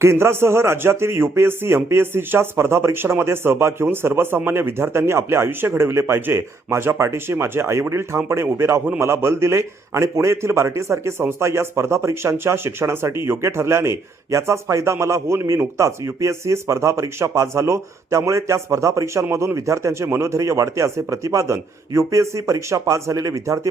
केंद्रासह राज्यातील युपीएससी एमपीएससीच्या स्पर्धा परीक्षांमध्ये सहभाग घेऊन सर्वसामान्य विद्यार्थ्यांनी आपले आयुष्य घडविले पाहिजे. माझ्या पाठीशी माझे आईवडील ठामपणे उभे राहून मला बल दिले आणि पुणे येथील बार्टीसारखी संस्था या स्पर्धा परीक्षांच्या शिक्षणासाठी योग्य ठरल्याने याचाच फायदा मला होऊन मी नुकताच युपीएससी स्पर्धा परीक्षा पास झालो. त्यामुळे त्या स्पर्धा परीक्षांमधून विद्यार्थ्यांचे मनोधैर्य वाढते असे प्रतिपादन युपीएससी परीक्षा पास झालेले विद्यार्थी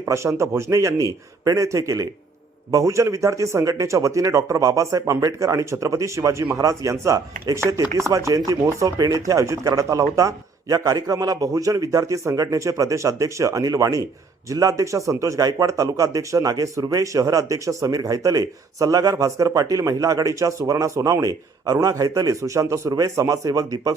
प्रशांत भोजने यांनी पेण येथे केले. बहुजन विद्यार्थी संघटनेच्या वतीने डॉक्टर बाबासाहेब आंबेडकर आणि छत्रपती शिवाजी महाराज यांचा एकशे तेहतीसवा जयंती महोत्सव पेण येथे आयोजित करण्यात आला होता. या कार्यक्रमाला बहुजन विद्यार्थी संघटनेचे प्रदेश अध्यक्ष अनिल वाणी जिल्हाध्यक्ष संतोष गायकवाड तालुका अध्यक्ष नागेश सुर्वे शहर अध्यक्ष समीर घायतले सल्लागार भास्कर पाटील महिला आघाडीच्या सुवर्णा सोनावणे अरुणा घायतले सुशांत सुर्वे समाजसेवक दीपक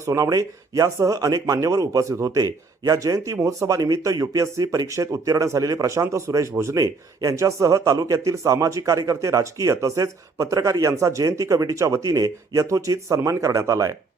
सोनावणे यासह अनेक मान्यवर उपस्थित होते. या जयंती महोत्सवानिमित्त युपीएससी परीक्षेत उत्तीर्ण झालेले प्रशांत सुरेश भोजने यांच्यासह तालुक्यातील सामाजिक कार्यकर्ते राजकीय तसेच पत्रकार यांचा जयंती कमिटीच्या वतीने यथोचित सन्मान करण्यात आला आहे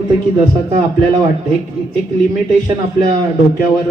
होतं की जसं का आपल्याला वाटतं एक एक लिमिटेशन आपल्या डोक्यावर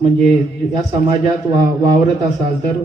म्हणजे या समाजात वा वावरत असाल तर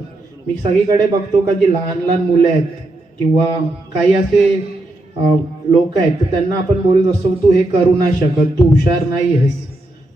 मी सगळीकडे बघतो का जी लहान लहान मुलं आहेत किंवा काही असे लोक आहेत तर त्यांना आपण बोलत असतो तू हे करू नाही शकत तू हुशार नाही आहेस.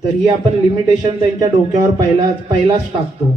तर ही आपण लिमिटेशन त्यांच्या डोक्यावर पहिला पहिलाच टाकतो.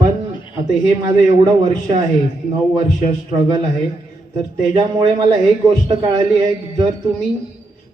पण आता हे माझं एवढं वर्ष आहे नऊ वर्ष स्ट्रगल आहे. तर त्याच्यामुळे मला एक गोष्ट कळाली आहे जर तुम्ही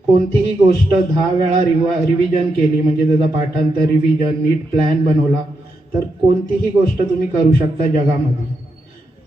कोणतीही गोष्ट दहा वेळा रिवा रिव्हिजन केली म्हणजे त्याचा पाठांतर रिव्हिजन नीट प्लॅन बनवला तर कोणतीही गोष्ट तुम्ही करू शकता जगामध्ये.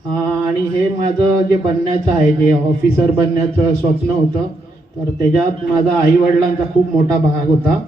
आणि हे माझं जे बनण्याचं आहे जे ऑफिसर बनण्याचं स्वप्न होतं तर त्याच्यात माझा आईवडिलांचा खूप मोठा भाग होता.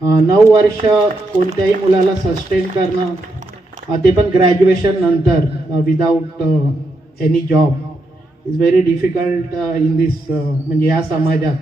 नऊ वर्ष कोणत्याही मुलाला सस्टेन करणं ते पण ग्रॅज्युएशन नंतर without any job is very difficult in this म्हणजे या समाजात.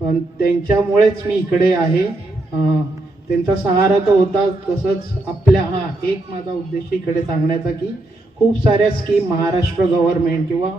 पण त्यांच्यामुळेच मी इकडे आहे. Uh, त्यांचा सहारा तर होता तसंच आपल्या हा एक माझा उद्देश इकडे सांगण्याचा की खूप साऱ्या स्कीम महाराष्ट्र गव्हर्नमेंट किंवा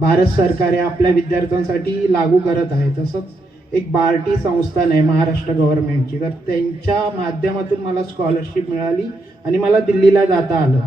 भारत सरकार हे आपल्या विद्यार्थ्यांसाठी लागू करत आहे. तसंच एक बार्टी संस्थान आहे महाराष्ट्र गव्हर्नमेंटची तर त्यांच्या माध्यमातून मला स्कॉलरशिप मिळाली आणि मला दिल्लीला जाता आलं.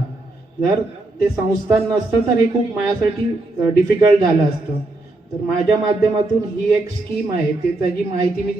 जर ते संस्थान नसतं तर हे खूप माझ्यासाठी डिफिकल्ट झालं असतं. तर माझ्या माध्यमातून ही एक स्कीम आहे ते त्याची माहिती मी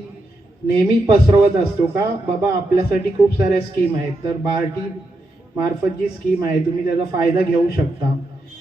नेहमी पसरवत असतो का बाबा आपल्यासाठी खूप साऱ्या स्कीम आहेत. तर बार्टी मार्फत जी स्कीम आहे तुम्ही त्याचा फायदा घेऊ शकता.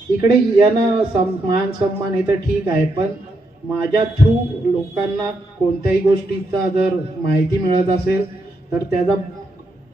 इकडे यांना मान सन्मान हे तर ठीक आहे पण माझ्या थ्रू लोकांना कोणत्याही गोष्टीचा जर माहिती मिळत असेल तर त्याचा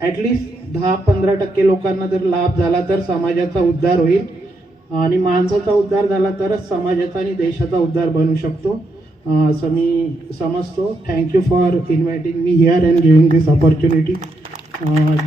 ॲटलिस्ट दहा पंधरा टक्के लोकांना जर लाभ झाला तर समाजाचा उद्धार होईल. आणि माणसाचा उद्धार झाला तरच समाजाचा आणि देशाचा उद्धार बनू शकतो. असं मी समजतो. Thank you for inviting me here and giving this opportunity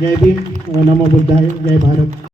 जय भीम. नमो बुद्धाय. जय भारत.